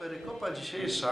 perykopa dzisiejsza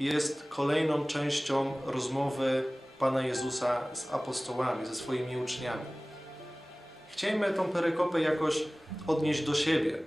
jest kolejną częścią rozmowy Pana Jezusa z apostołami, ze swoimi uczniami. Chcielibyśmy tą perykopę jakoś odnieść do siebie.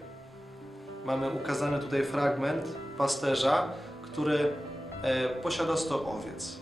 Mamy ukazany tutaj fragment pasterza, który e, posiada 100 owiec.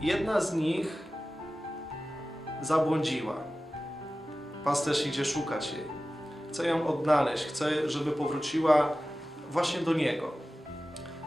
Jedna z nich zabłądziła. Pasterz idzie szukać jej. Chce ją odnaleźć, chce, żeby powróciła właśnie do niego.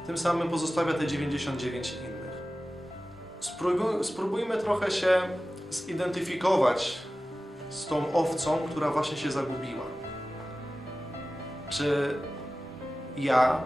Tym samym pozostawia te 99 innych. Spróbuj, spróbujmy trochę się zidentyfikować z tą owcą, która właśnie się zagubiła. Czy ja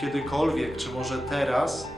kiedykolwiek, czy może teraz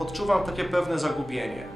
odczuwam takie pewne zagubienie?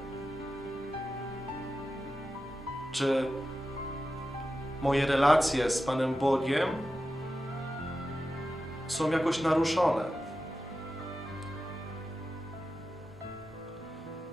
Czy moje relacje z Panem Bogiem są jakoś naruszone?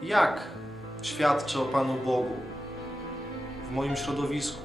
Jak świadczę o Panu Bogu w moim środowisku?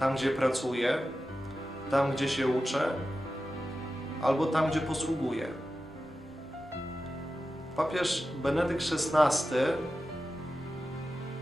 Tam, gdzie pracuję, tam, gdzie się uczę, albo tam, gdzie posługuję. Papież Benedykt XVI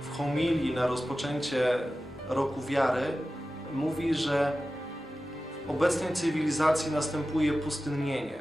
w homilii na rozpoczęcie roku wiary mówi, że w obecnej cywilizacji następuje pustynnienie.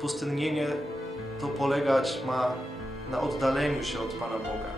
Pustynnienie to polegać ma na oddaleniu się od Pana Boga.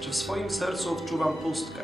Czy w swoim sercu odczuwam pustkę?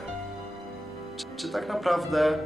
Czy, czy tak naprawdę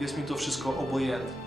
jest mi to wszystko obojętne?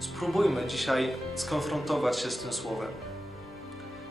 Spróbujmy dzisiaj skonfrontować się z tym słowem.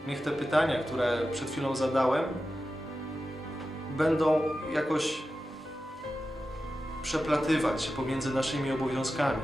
Niech te pytania, które przed chwilą zadałem, będą jakoś przeplatywać się pomiędzy naszymi obowiązkami,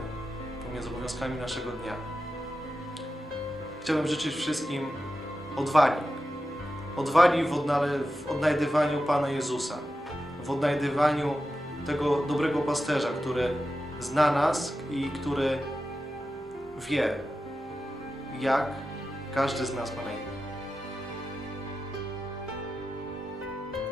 pomiędzy obowiązkami naszego dnia. Chciałbym życzyć wszystkim odwagi. Odwagi w, odnale, w odnajdywaniu Pana Jezusa, w odnajdywaniu tego dobrego pasterza, który zna nas i który wie, jak każdy z nas ma na imię.